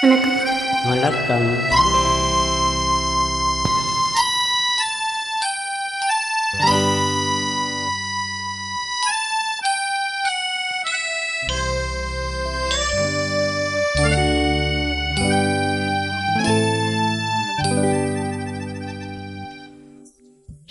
வணக்கம். வணக்கம்.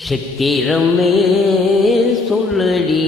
சித்திரமே சொல்லடி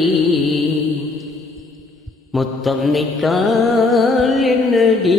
முத்தம் நிற்கால் என்னடி?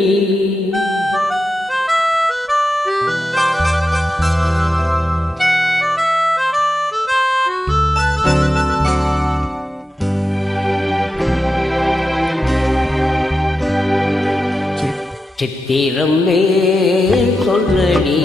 சித்திரம் மேல் சொல்லடி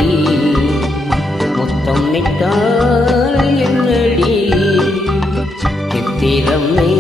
முத்தம் நிற்கால் என்னடி? சித்திரம் மேல்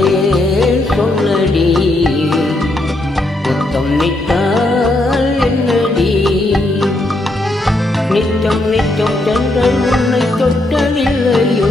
நித்தம் நித்தம் சென்றல் உன்னை தொட்டதில்லையோ?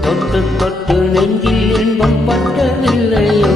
தொட்டு தொட்டு நெஞ்சில் இன்பம் பட்டதில்லையோ?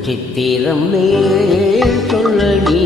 சித்திரம் மேல் சொல்ல நீ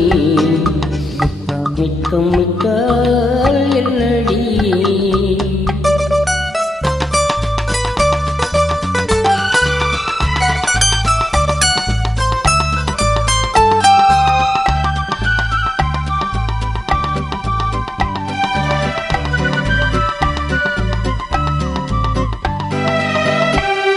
மிக்கம் என்னடி?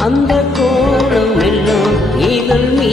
அந்த கோணம் எல்லாம் இதழ் மீ